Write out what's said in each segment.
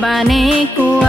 tibane ku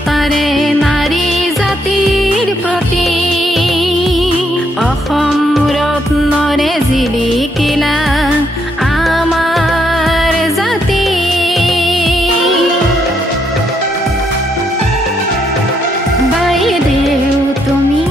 মমতাৰে নাৰী জাতিৰ প্ৰতি। অসম ৰত্নৰে জিলিকিলা আমাৰ জাতি। বাইদেউ তুমি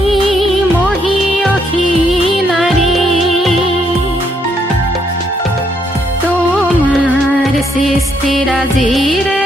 মহিয়সী নাৰী। তোমাৰ সৃষ্টিৰাজিৰে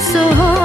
so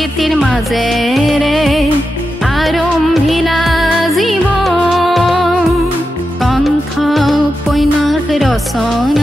সংস্কৃতিৰ মাজেৰে আৰম্ভিলা জীৱন কণ্ঠ উপন্যাস ৰচনা